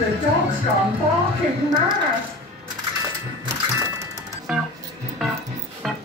The dog's gone barking mad.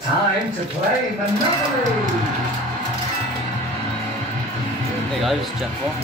Time to play Monopoly. There goes jackpot.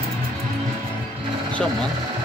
Someone.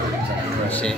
It.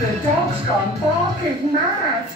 The dog's gone barking mad.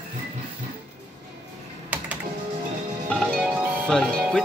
30 quid.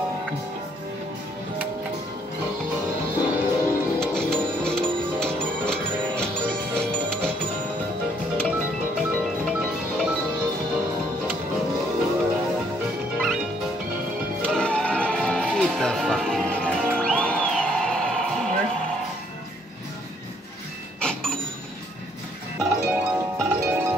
Get the fucking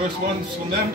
first one's from them.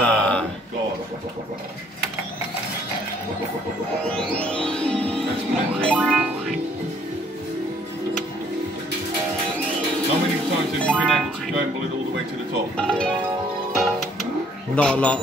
Ah, God. Been able to it all the way to the top? Not a lot.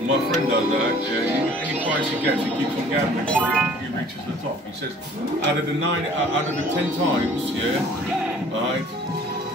My friend does that. Yeah, any price he gets, he keeps on gambling until he he reaches the top. He says, out of the nine, uh, out of the ten times, yeah, right,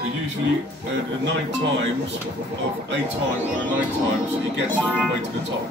usually uh, the nine times of eight times or the nine times, he gets all the way to the top.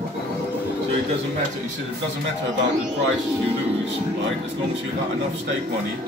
So it doesn't matter. He said it doesn't matter about the prices you lose, right? As long as you got enough stake money.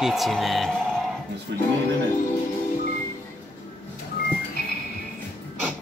gets in there.